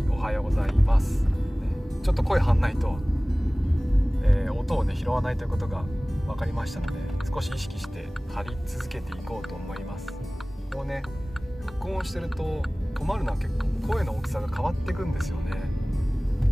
いおはようございます、ね、ちょっと声張んないと、えー、音をね拾わないということが分かりましたので少し意識して張り続けていこうと思います。こうね録音してると困るのは結構声の大きさが変わっていくんですよね。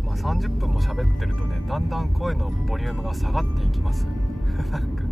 まあ、30分も喋ってるとねだんだん声のボリュームが下がっていきます。なんか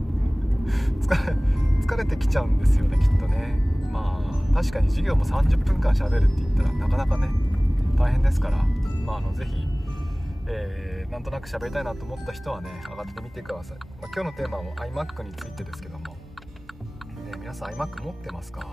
疲れ疲れてきちゃうんですよねきっとね。まあ確かに授業も30分間喋るって言ったらなかなかね大変ですから、まあ、あのぜひ、えー、なんとなく喋りたいなと思った人はね上がってみてください、まあ、今日のテーマは iMac についてですけども、ね、皆さん iMac 持ってますか？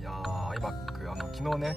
いやー iMac あの昨日ね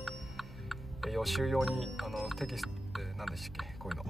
予習用にあのテキスト何でしたっけ？こういうの。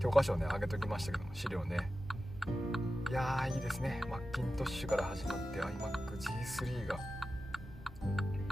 教科書をね上げときましたけども資料ね。いやーいいですね。マッキントッシュから始まって iMacG3 が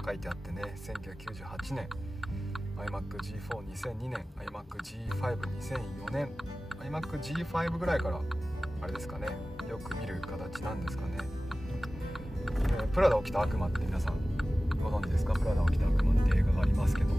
書いてあってね1998年。iMacG42002 年 iMacG52004 年 iMacG5 ぐらいからあれですかねよく見る形なんですかね、えー、プラダを着た悪魔って皆さんご存知ですか？プラダを着た悪魔って映画がありますけど。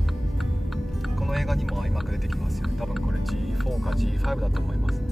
この映画にも iMac 出てきますよ多分これ G4 か G5 だと思います。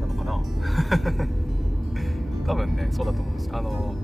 なのかな？多分ねそうだと思うんです。あの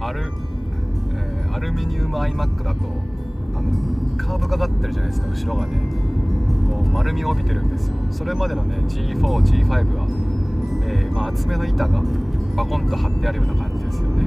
アル、えー、アルミニウム iMac だとカーブかかってるじゃないですか後ろがね。こう丸みを帯びてるんですよ。それまでのね G4、G5 は、えー、まあ、厚めの板がバコンと張ってあるような感じですよね。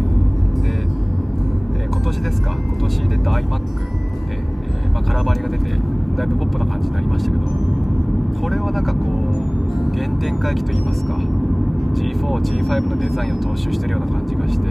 で、えー、今年ですか？今年出た iMac で、えー、まあ、空張りが出てだいぶポップな感じになりましたけどこれはなんかこう原点回帰といいますか G4、G5 のデザインを踏襲してるような感じがして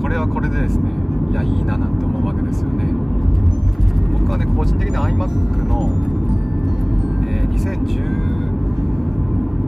これはこれでですねいやいいななんて思うわけですよね。僕はね個人的に iMac の、えー、2010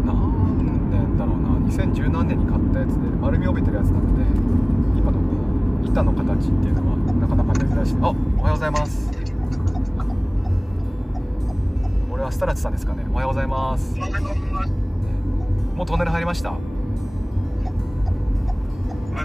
何年だろうな2010何年に買ったやつで丸みを帯びてるやつなので今のこの板の形っていうのはなかなか珍しい。あおはようございます。俺はスタラチさんですかね。おはようございます。もうトンネル入りました？おはよ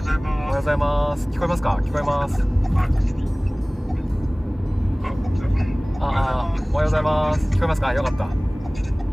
うございます。おはようございます。聞こえますか？聞こえますおはようございます。聞こえますか？よかった。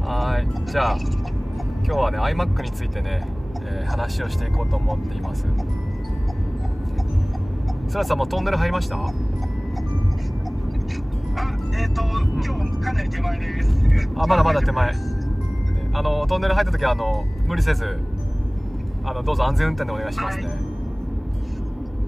はい。じゃあ今日はね iMac についてね、えー、話をしていこうと思っています。スラさんもトンネル入りました？あえっ、ー、と、今日かなり手前です。あまだまだ手前。あのトンネル入った時はあの無理せずあのどうぞ安全運転でお願いしますね。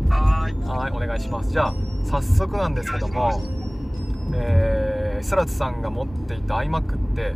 はい。はい。お願いします。じゃあ早速なんですけどもえー、ースラツさんが持っていた iMac って、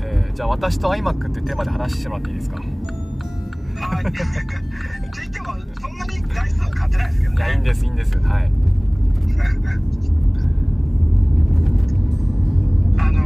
えー、じゃあ私と iMac っていうテーマで話してもらっていいですか？はいって言ってもそんなに台数は変わってないですけどねいやいいんですいいんですはいあの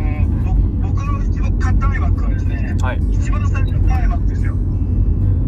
僕の僕買った iMac はですね、はい、一番最初の iMac ですよ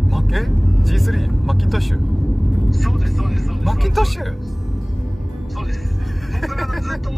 マケ G3 マッキントッシュそうですそうですそうですマッキントッシュそうです。僕はずっと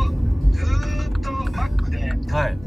ずっとマックで、はい、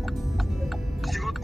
仕事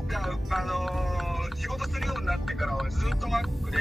あのー、仕事するようになってからはずっとマックで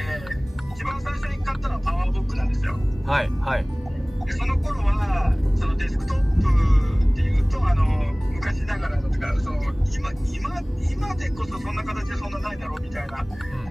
一番最初に買ったのはパワーボックなんですよ。はいはい。でその頃はそのデスクトップっていうとあの昔ながらのとかその今今今でこそそんな形でそんなないだろうみたいな、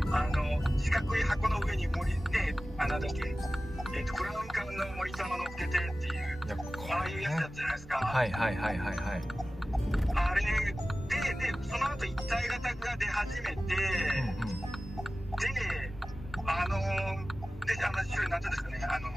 うん、あの四角い箱の上に森ねあなんだっけえーと、クラウン管のモニターを乗っけてっていうああいうやつだったじゃないですか。はいはいはいはいはい。あれででその後一体型が出始めて、うんうん、であのであの種類なんていうんですかね。あの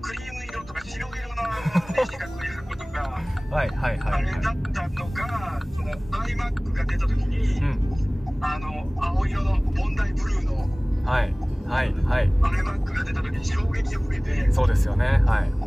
クリーム色とか白色の、ね、四角い箱とかはいはいはい、あれだったのがその iMac が出た時に、うん、あの青色の問題ブルーのはいはいはい。iMac が出た時に衝撃を受けてそうですよね。はい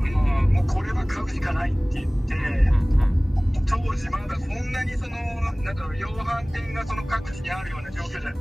もうもうこれは買うしかないって言って、当時まだそんなにそのなんだろう量販店がその各地にあるような状況じゃ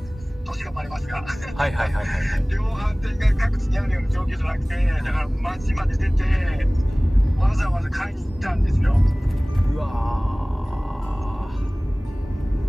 年がバレますがはいはい。はいはい量販店が各地にあるような状況じゃなくてだから街まで出てわざわざ買いに行ったんですよ。うわ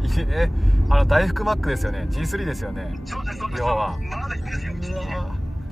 いいねあの大福マックですよね。G3 ですよね。そうですそうです。まだいいですよ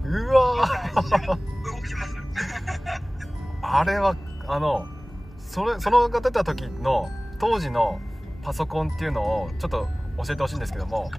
うわ動きますあれはあのそれそのが出た時の当時のパソコンっていうのをちょっと教えてほしいんですけども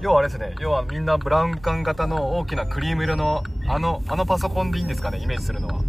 要はあれですね要はみんなブラウン管型の大きなクリーム色のあのあのパソコンでいいんですかねイメージするのは。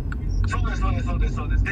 そうですそうですそうですそうです。で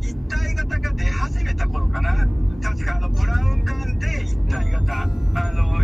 一体型が出始めた頃かな。確かあのブラウン管で一体型。あの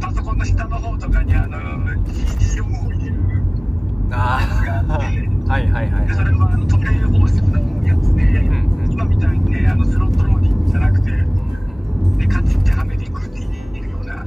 パソコンの下の方とかにあの CD ロムを入れるああはいはいはい。でそれはあの時計方式のやつで、んうん。今みたいにねあのスロットローディングじゃなくてうんでカチッてはめていくっていうような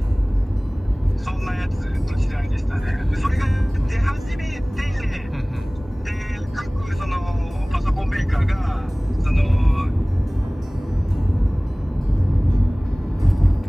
そんなやつの時代でしたね。でそれが出始めてうんうん。で各そのパソコンメーカーがその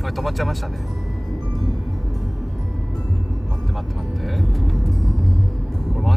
これ止まっちゃいましたね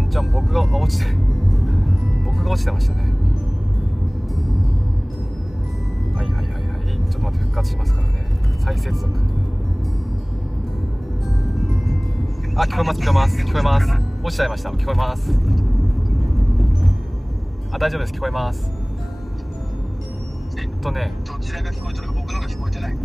これワンチャン僕があ落ちて僕が落ちてましたね。はいはいはいはい。ちょっと待って復活しますからね。再接続。あ聞こえます聞こえます。聞こえます。落ちちゃいました。聞こえます。あ大丈夫です。聞こえます。えっとね。どちらが聞こえてるか僕のが聞こえてない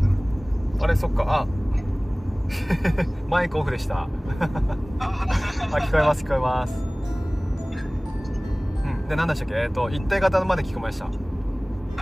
あれそっか。あ。マイクオフでした。ああ聞こえます聞こえます。うんで何でしたっけ？えっ、と一体型まで聞こえました。あ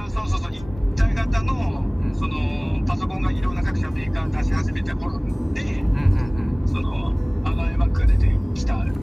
そうそうそう。一体型のん。そのパソコンがいろんな各社メーカー出し始めた頃でうんうんそのあの iMac が出てきたん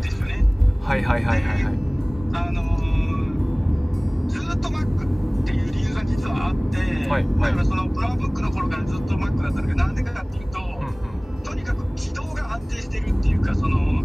ですよね。うんはいはいはいはいはい。あのーずっと Mac っていう理由が実はあって、はいはい。だからそのブラウンブックの頃からずっと Mac だったんだけどなんでかっていうと、うんうん。とにかく起動が安定してるっていうかその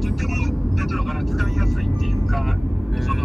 とてもなんていうのかな使いやすいかその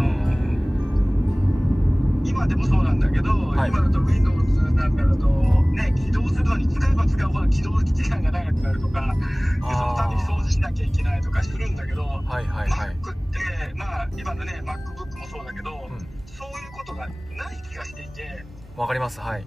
今でもそうなんだけど、はい。今だと Windows なんかだとね起動するのに使えば使うほど起動時間が長くなるとかでそのために掃除しなきゃいけないとかするんだけど、はいはいはい。Mac ってまあ今のね MacBook もそうだけど、うん。そういうことがない気がしていて、わかります。はい。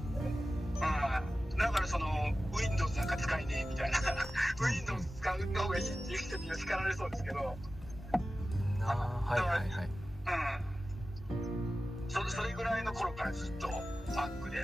まあ、だからその Windows なんか使いねえみたいな。Windows 使う方がいいっていう人には叱られそうですけど、うんはいはいはい。うん、そそれぐらいの頃からずっと Mac で。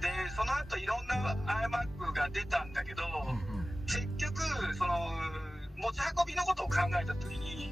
でその後いろんな iMac が出たんだけど、うんうん。結局その持ち運びのことを考えた時に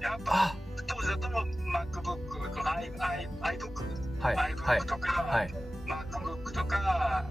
やっぱあ。当時だと MacBook とか i- i- iBook、はい。はい iBook とか、はい。MacBook とか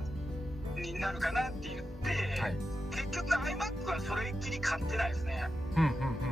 になるかなって言って、はい。結局 iMac はそれっきり買ってないですね。うんうんうん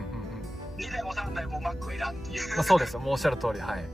2台も3台も Mac を選んっていう、まあそうですもうおっしゃる通りはい。うん。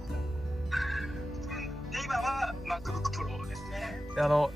で今は MacBook Pro ですね。であの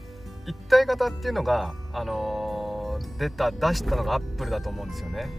一体型っていうのがあのー出た出したのがアップルだと思うんですよね。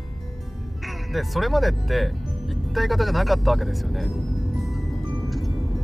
うん。でそれまでって一体型じゃなかったわけですよね。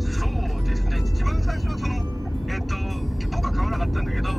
そうですね。一番最初はそのえっ、と僕は買わなかったんだけどあの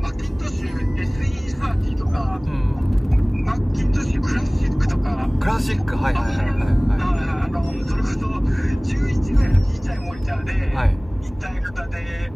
マッキントッシュ SE30 とかうんマッキントッシュクラシックとかクラシック。はいはいはいはいはああのそれこそ11ぐらいのちっちゃいモニターで、い。はい一体型で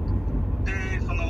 でその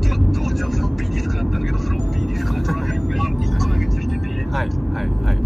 と当時はフロッピーディスクだったんだけどフロッピーディスクのトライが1個だけついててはいはいはい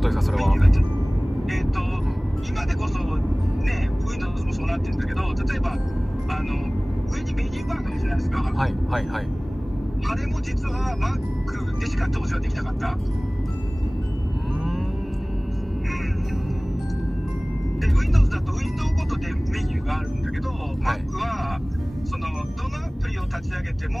けど、Mac はそのどのアプリを立ち上げても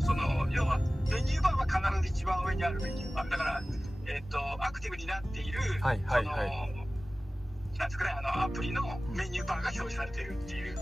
その要はメニューバーは必ず一番上にあるメニュー。バーだから、えっとアクティブになっている、はいはいはい。そのなんですかねあのアプリのメニューバーが表示されているっていう、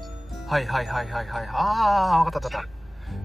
はいはいはいはいはい。ああ分かった分かった。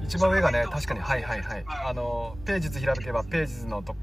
一番上がね確かにはいはいはい。あのページ図開けばページ図のと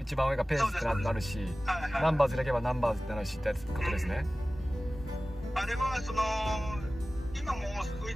一番上がページ図ってなるしはいはい。ナンバーズ開けばナンバーズってなるしってことですね。あれはその今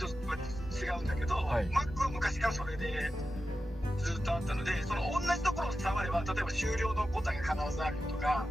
も Windows は違うんだけど、はい。Mac は昔からそれでずっとあったのでその同じところを触れば例えば終了のボタンが必ずあるよとか。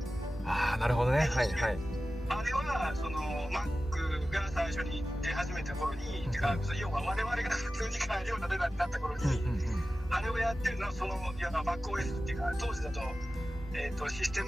ああなるほどね。はいはい。あれはその Mac が最初に出始めた頃に、てか要は我々が普通に買えるような値段になった頃に、うんうんうん。あれをやってるのはそのいわば MacOS っていうか当時だと,、えー、とシステム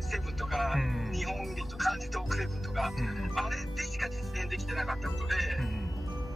7とか、うん。日本で言うと漢字トーク7とか、うんあれでしか実現できてなかったことで、うん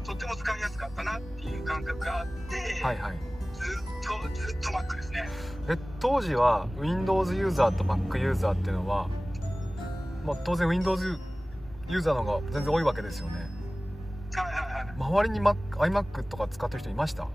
とっても使いやすかったなっていう感覚があって、はいはい。ずっとずっと Mac ですね。え当時は Windows ユーザーと Mac ユーザーっていうのは、まあ、当然 Windows ユーザーの方が全然多いわけですよね。はいはいはい。周りに Mac iMac とか使ってる人いました？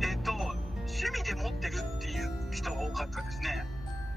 えっ、と趣味で持ってるっていう人が多かったですね。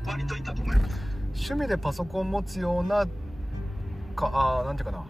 割といたと思います。趣味でパソコン持つようなかあーなんていうかな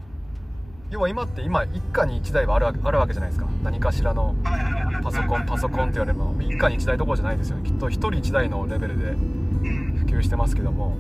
要は今って今一家に一台はあるわけあるわけじゃないですか。何かしらのはいはいはいはいパソコンパソコンって言われれば一家に一台どころじゃないですよ。ねきっと一人一台のレベルでうん普及してますけども。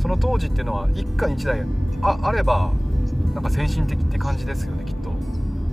その当時っていうのは一家に一台ああればなんか先進的って感じですよねきっと。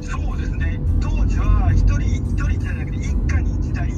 そうですね。当時は一人一人じゃなくて一家に一台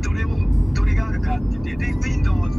どれをどれがあるかって言ってで Windows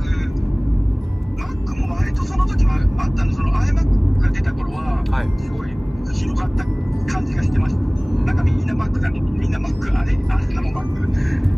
Mac も割とその時はあったの。その iMac が出た頃ははい。すごい広がった感じがしてました。なんかみんな Mac だねみんな Mac あれあれなも Mac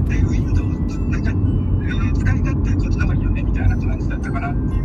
で Windows なんか、えー使い勝手こっちの方がいいよねみたいな感じだったかなっていう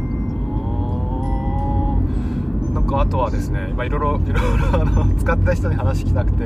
なんかあとはですね今いろいろいろいろあの使ってた人に話聞きたくて。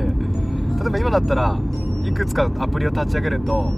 例えば今だったらいくつかアプリを立ち上げると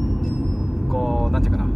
こうなんていうかな。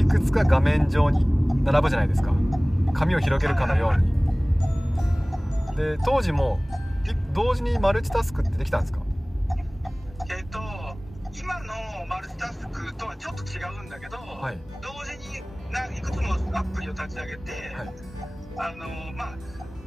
いくつか画面上に並ぶじゃないですか。紙を広げるかのように。で当時もい同時にマルチタスクってできたんですか？えっ、と今のマルチタスクとはちょっと違うんだけど、はい。同時にないくつもアプリを立ち上げて、はい。あのま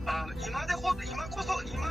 ああの今でほど今こそ今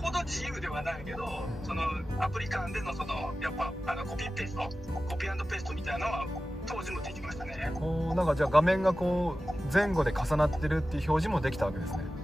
ほど自由ではないけどそのアプリ間でのそのやっぱあのコピーペーストコピーペーストみたいなのは当時もできましたね。こうなんかじゃあ画面がこう前後で重なってるっていう表示もできたわけですね。で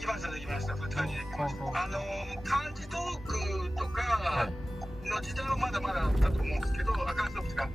きましたできました普通にできました。あの漢字トークとはかい。の時代はまだまだだったと思うんですけどあ漢字トークか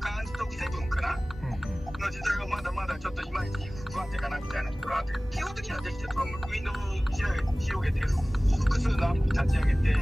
漢字トーク7かな？うんうん。の時代はまだまだちょっといまいち不安定かなみたいなところがあって基本的にはできてると思うウィンドウ広げ広げて複数のアプリ立ち上げてう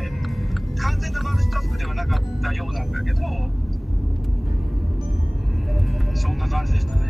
ん。完全なマルチタスクではなかったようなんだけどそんな感じでしたね。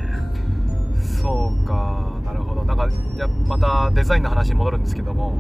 そうかなるほど。なんかやまたデザインの話に戻るんですけども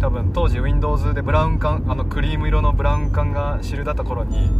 多分当時 Windows でブラウン管あのクリーム色のブラウン管が主流だった頃に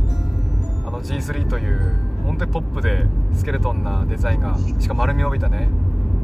あの G3 という本当にポップでスケルトンなデザインがしかも丸みを帯びたね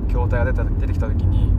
筐体が出た出てきた時に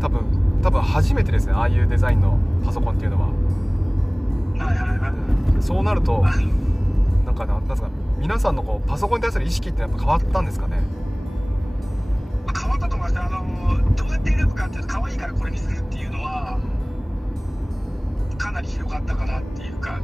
多分多分初めてですねああいうデザインのパソコンっていうのは。そうなるとなんかなんですか皆さんのこうパソコンに対する意識ってやっぱ変わったんですかね？あのどうやって選ぶかっていうと可愛いからこれにするっていうのはかなり広がったかなっていうか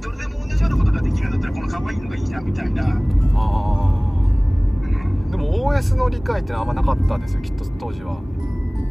どれでも同じようなことができるんだったらこの可愛いのがいいじゃんみたいな、ああうん、でも OS の理解ってのはあんまなかったんですよきっと当時は。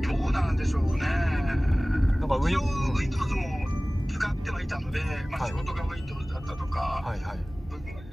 どうなんでしょうね。なんか Windows も使ってはいたので、まあ、はい。仕事が Windows だったとか、はいはい。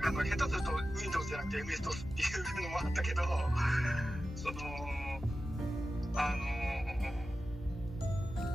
あの下手すると Windows じゃなくて MS-DOS っていうのもあったけどそのあの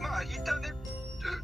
まあインターネット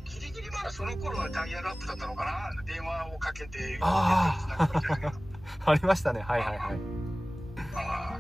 ギリギリまだその頃はダイヤルアップだったのかな電話をかけてあありましたねはいはいはい。まあ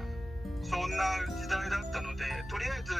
そんな時代だったのでとりあえず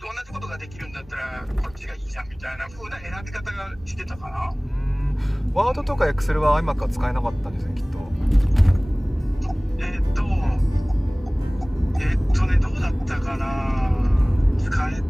同じことができるんだったらこっちがいいじゃんみたいな風な選び方がしてたかな。ワードとか Excel は iMac は使えなかったんですねきっと。えーっとえーっとねどうだったかな？使え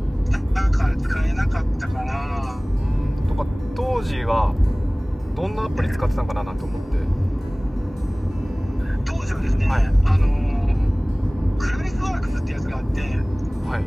たか使えなかったかな？うーんとか当時はどんなアプリ使ってたのかななんて思って。当時はですね、はい。あのクラリスワークスってやつがあってはい。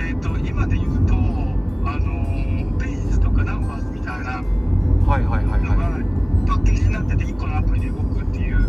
えーっと今で言うとあのページとかナンバーズみたいなはいはいはいのがはいパッケージになってて1個のアプリで動くっていう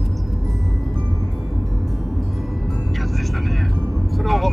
れは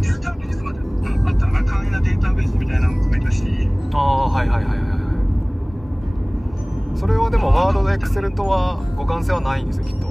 データベースまで、あった簡易なデータベースみたいなのも含めたし。ああはいはいはいはいそれはでもワードとエクセルとは互換性はないんですよきっと。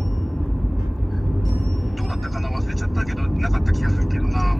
どうだったかな忘れちゃったけどなかった気がするけどな。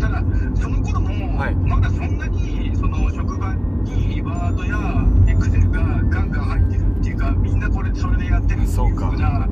ただその頃も、はい、まだそんなにその職場にワードやエクセルがガンガン入ってるっていうかみんなこれそれでやってるっていうような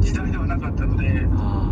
時代ではなかったので。あ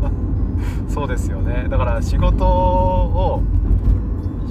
あ。そうですよね。だから仕事を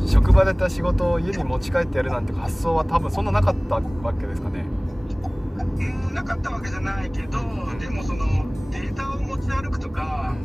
職場でやった仕事を家に持ち帰ってやるなんて発想は多分そんななかったわけですかね。うんなかったわけじゃないけどでもそのデータを持ち歩くとか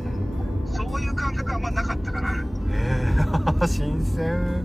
そういう感覚はあんまなかったかな。えー、新鮮。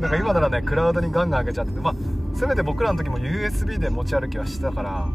なんか今ならねクラウドにガンガン上げちゃっててまあせめて僕らの時も USB で持ち歩きはしてたから。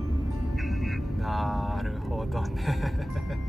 うん。なるほどね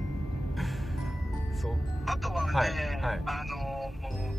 そう。あとはね、はいはい。あのもう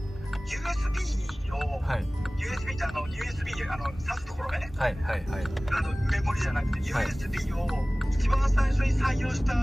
USB を、はい。USB ってあの USB あの挿すところねはいはいはい。あのメモリじゃなくてはい。USB を一番最初に採用した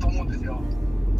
と思うんですよ。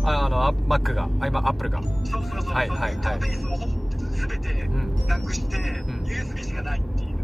ああのあ Mac があ今 Apple が。そうそうそうそう、はいはいはい。インターフェースを全てうん。なくして、ん。USB しかないっていう。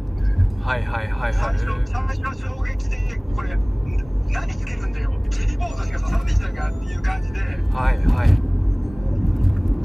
はいはいはいはい。最初最初は衝撃でこれん何つけるんだよ。キーボードしか刺さってきたかっていう感じで。はいはい。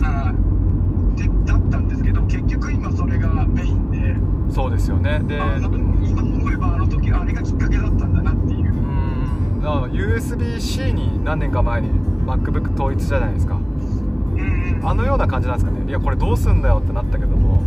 あーでだったんですけど結局今それがメインで。そうですよね。で今思えばあの時あれがきっかけだったんだなっていう。うん。だから USB-C に何年か前に MacBook 統一じゃないですか。うんあのような感じなんですかね。いやこれどうすんだよってなったけども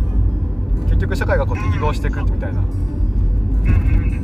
結局社会がこう適合していくみたいな。うんうん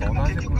でも結局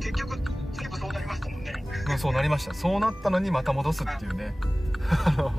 結局全部そうなりましたもんね。うんそうなりました。そうなったのにまた戻すっていうね。あの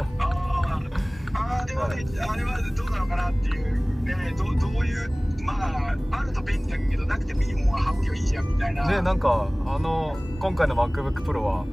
あでもね、あれはどうなのかなっていうねどうどういうまああると便利だけどなくてもいいもんは省けばいいじゃんみたいな。ねなんかあの今回の MacBookPro は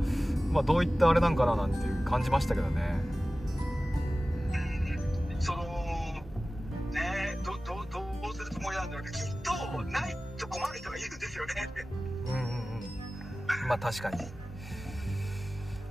まあどういったあれなんかななんていう感じましたけどね。うんそのねどどどうするつもりなんだろうきっとないですよねうんうんうん。まあ確かに。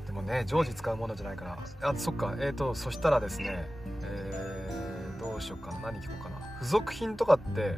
でもね常時使うものじゃないから。あそっか。えーとそしたらですねえーどうしようかな。何聞こうかな。付属品とかって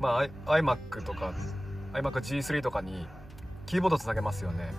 まあ iMac とか iMacG3 とかにキーボードつなげますよね。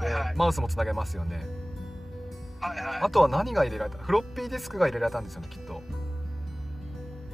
ではいはい。マウスもつなげますよね。はいはい。あとは何が入れられた？フロッピーディスクが入れられたんですよねきっと。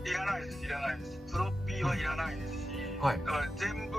いらないですいらないです。フロッピーはいらないです。し、はい。だから全部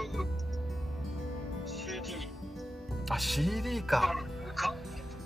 CD あ CD あか。のか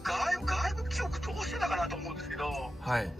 外部外部記憶どうしてたかなと思うんですけど。はい。うん。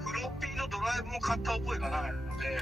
フロッピーのドライブも買った覚えがないので。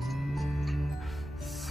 うーん。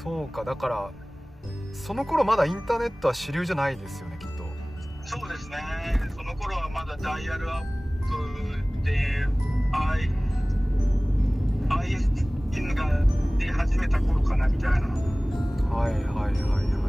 そうか。だからその頃まだインターネットは主流じゃないですよねきっと。そうですね。その頃はまだダイヤルアップで I ISN が出始めた頃かなみたいな。はいはいはいはいは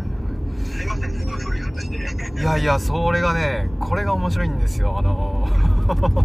すいませんすごい古い話でいいやいやそれがねこれが面白いんですよあの。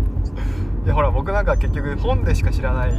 いやほら僕なんか結局本でしか知らない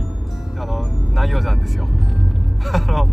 あの内容なんですよ。あの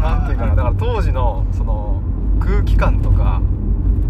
なんていうかなだから当時のその空気感とか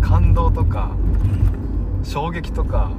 感動とか衝撃とか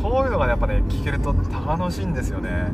こういうのがやっぱね聞けると楽しいんですよね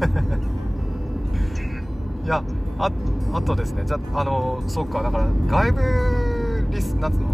いやああとですねじゃあのそうかだから外部リスなんつうの？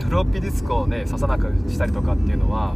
フロッピーディスクをね刺さなくしたりとかっていうのは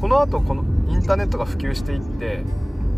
この後このインターネットが普及していって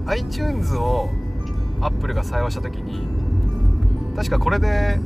iTunes を Apple が採用した時に確かこれで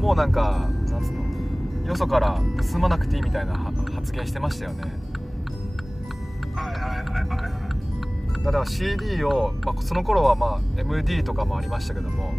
もうなんかなんつうの？よそから盗まなくていいみたいな発言してましたよね。だから CD を、まあ、その頃はまあ MD とかもありましたけども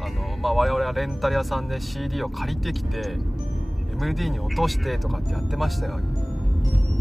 あの、まあ、我々はレンタル屋さんで CD を借りてきて MD に落としてとかってやってましたよ。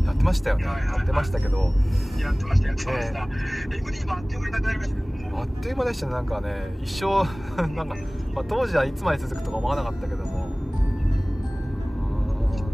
やってましたよね。やってましたけどやってましたやってました、MD もあっという間になくなりましたあっという間でしたね。なんかね一生 なんか、まあ、当時はいつまで続くとか思わなかったけども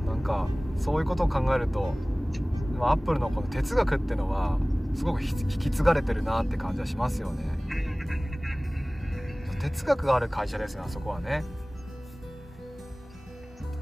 なんかそういうことを考えるとアップルのこの哲学っていうのはすごくひ引き継がれてるなって感じはしますよね。哲学がある会社ですよあそこはね。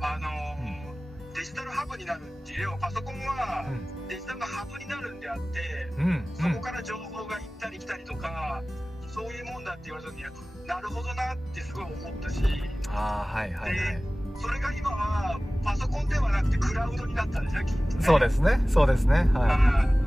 あのーデジタルハブになるっていうパソコンはデジタルのハブになるんであって、うんうん。そこから情報が行ったり来たりとかそういうもんだって言われた時になるほどなってすごい思ったし。ああはいはいはい。それが今はパソコンではなくてクラウドになったんですよきっとね。そうですねそうですねははい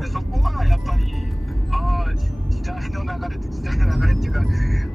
でそこはやっぱりああ時時代の流れって時代の流れっていうか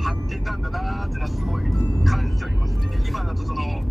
発展なんだなーってのはすごい感じておりますね。今だとその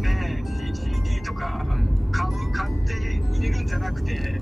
ね CD とかうん。買う買って入れるんじゃなくて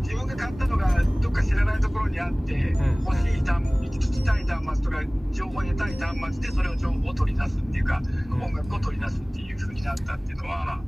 自分が買ったのがどっか知らないところにあって、ん。欲しい端聞きたい端末とか情報を得たい端末でそれを情報を取り出すっていうか、ん。音楽を取り出すっていう風になったっていうのは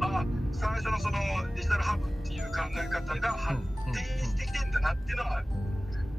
あ最初のそのデジタルハブっていう考え方が発展してきてんだなっていうのは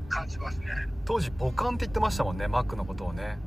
感じますね。当時母艦って言ってましたもんね Mac のことをね。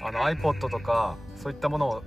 うん。あの iPod とかそういったもの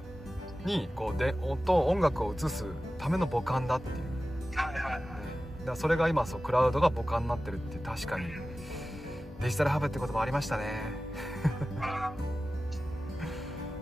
にこうで音音楽を映すための母艦だっていう、はいはいはい。ねだそれが今そうクラウドが母艦になってるって確かに。デジタルハブって言葉ありましたね。あ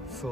そう。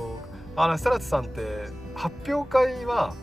あの設楽さんって発表会は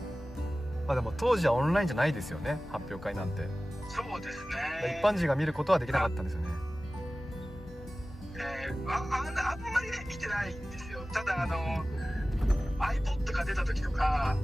あでも当時はオンラインじゃないですよね発表会なんて。そうですね。一般人が見ることはできなかったんですよね。えーああんあんまりね見てないんですよ。ただあの iPod が出た時とか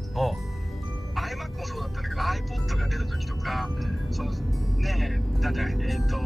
iMac もそうだったんだけど iPod が出た時とかうん。そのねええっ、と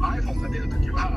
iPhone が出た時は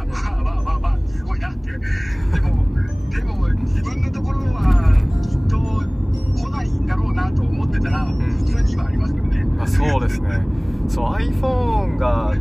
ですね。そう iPhone が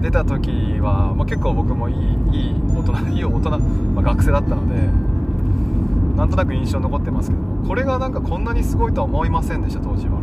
出た時は、まあ、結構僕もいいいい大人 いい大人、まあ、学生だったのでなんとなく印象残ってますけどこれがなんかこんなにすごいとは思いませんでした当時は。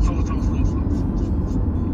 そうそうそうそう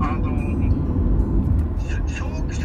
あのし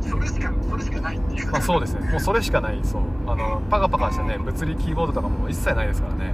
それしかそれしかないっていう。まあ、そうですね。もうそれしかないそう。あのパカパカしたね物理キーボードとかも一切ないですからね。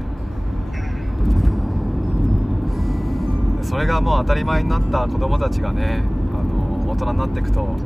でそれがもう当たり前になった子供たちがねあの大人になっていくとも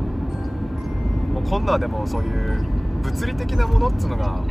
う今度はでもそういう物理的なものっつうのが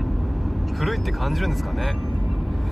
古いって感じるんですかね。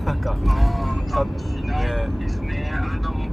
なんかああかもしれないですね。あの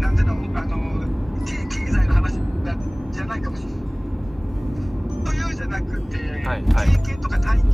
なんていうのあの経経済の話だじゃないかもしれない。というじゃなくて、はいはい。経験とか体験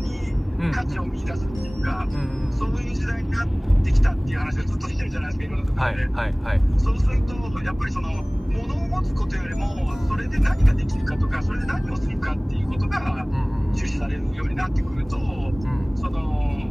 にうん価値を見出すっていうか、うん。そういう時代になってきたっていう話をずっとしてるじゃないですかいろんなところで、はいはい。はいそうするとやっぱりその物を持つことよりもそれで何ができるかとかそれで何をするかっていうことが重視されるようになってくるとうん。その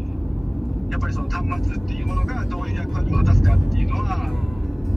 やっぱりその端末っていうものがどういう役割を果たすかっていうのは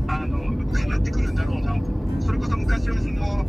あの変わってくるんだろうなそれこそ昔はその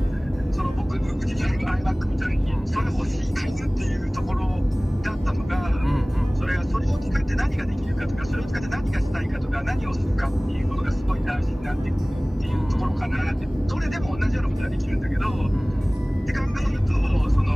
その僕うちの iMac みたいにそれ欲しいかいっていうところだったのが、うんうん。それがそれを使って何ができるかとかそれを使って何がしたいかとか何をするかっていうことがすごい大事になってくるっていうところかなってどれでも同じようなことができるんだけどって考えるとその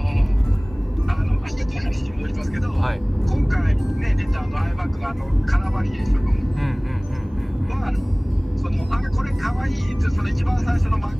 あの一つの話に戻りますけど、はい。今回ね出たあの iMac のあのカラーバリエーションうんうんうんうん。はそのあこれかわいいってその一番最初の Mac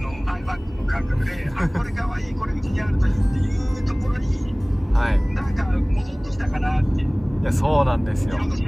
の iMac の感覚であこれかわいいこれうちにあるといいっていうところにはいなんか戻ってきたかなっていう。いやそうなんですよいろんな試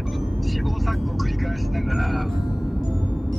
行錯誤を繰り返しながら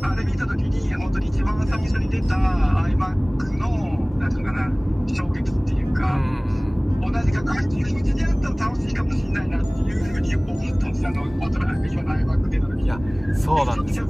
あれ見た時に本当に一番最初に出た iMac のなんていうかな衝撃っていうか、うん同じかこれうちにあったら楽しいかもしれないなっていうふうに思ったんですよあの大人が今の iMac 出た時いやそうなんですよ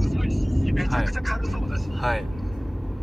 めちゃくちゃ軽そうだし、はい。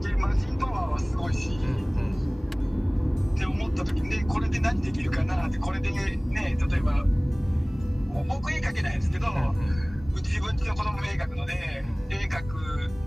でマシンパワーはすごいし、うんって思った時にねこれで何できるかなってこれでね例えば僕絵描けないんですけど、うんうん。自分ちの子供絵描くので、絵描く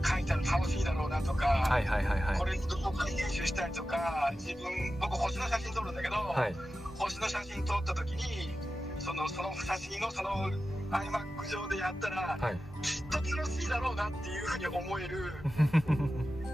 描いたら楽しいだろうなとか、はいはいはいはい。これ動画編集したりとか自分僕星の写真撮るんだけど、はい。星の写真撮った時にそのその写真をその iMac 上でやったら、はい。きっと楽しいだろうなっていうふうに思える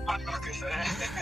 iMac でしたね。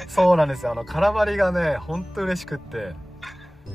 そうなんですよ。あの空張りがねほんと嬉しくって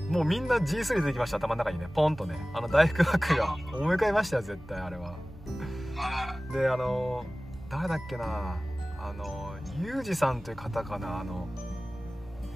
もうみんな G3 出てきました。頭の中にねポンとねあの大福バッグが思い浮かびましたよ絶対あれは。まあであの誰だっけなあのユージさんという方かなあの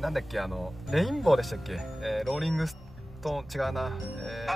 なんだっけあのレインボーでしたっけ、えー、ローリングストーン違うな、え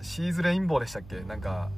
ー、シーズレインボーでしたっけ？なんか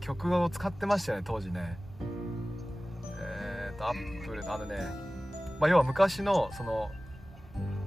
曲を使ってましたよね当時ね。えーとアップルあのね、まあ、要は昔のその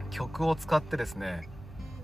曲を使ってですね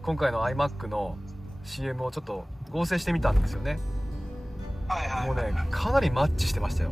今回の iMac の CM をちょっと合成してみたんですよね。もうねかなりマッチしてましたよ。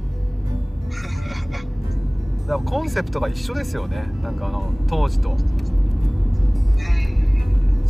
だからコンセプトが一緒ですよね。なんかあの当時と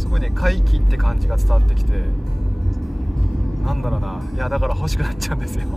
すごいね怪奇って感じが伝わってきてなんだろうな。いやだから欲しくなっちゃうんですよ。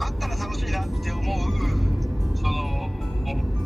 あったら楽しいなって思うその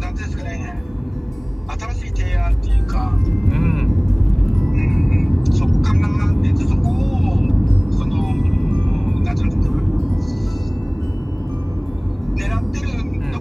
何ていうんですかね。新しい提案っていうか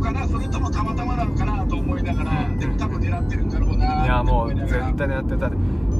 かな、うん、それともたまたまなのかなと思いながら、でも多分狙ってるんだろうないやもう絶対狙ってた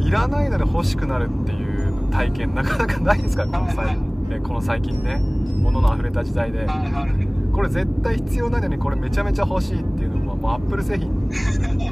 いらないので欲しくなるっていう体験なかなかないですか？らこの最,、はいはい、この最近ね物の溢れた時代で、はいはい、これ絶対必要ないのにこれめちゃめちゃ欲しいっていうのももうアップル製品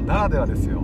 ならではですよ。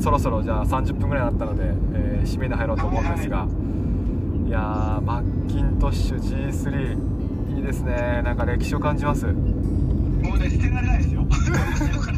そろそろじゃあ30分ぐらいになったので、えー、締めに入ろうと思うんですが。いやマッキントッシュ G3 いいですね。なんか歴史を感じます。もうね捨てられないですよ。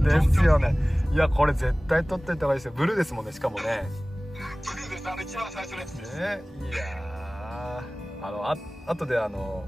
ですよね。いやこれ絶対取っておいた方がいいですよ。ブルーですもんねしかもね。ブルーです。あの一番最初のやつです。ね。いやあのあ後であの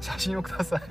写真をください。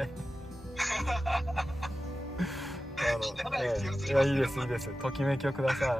あの、えー、いやいいですいいです。ときめきをくださ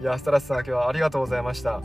い。いやスタラスさん今日はありがとうございました。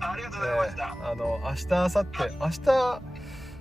ありがとうございました、えー、あの明日明後日明日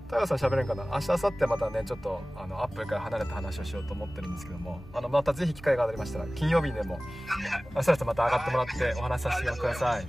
太陽さん喋れんかな？明日明後日またねちょっとあのアップルから離れた話をしようと思ってるんですけどもあのまたぜひ機会がありましたら金曜日でも 明日また上がってもらってお話しさせてください、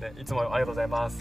ね、いつもありがとうございます。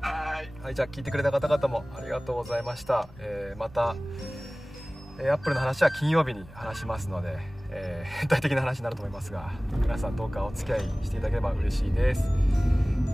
はいじゃあ聞いてくれた方々もありがとうございました、えー、また、えー、アップルの話は金曜日に話しますのでえー、変態的な話になると思いますが皆さんどうかお付き合いしていただければ嬉しいです。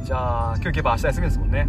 じゃあ今日行けば明日休みですもんね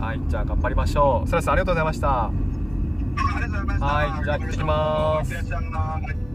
はいじゃあ頑張りましょう。それさんありがとうございました。ありがとうございました。はいじゃあ行ってきます